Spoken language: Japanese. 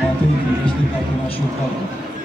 Матвей, привести, как и нашу карту.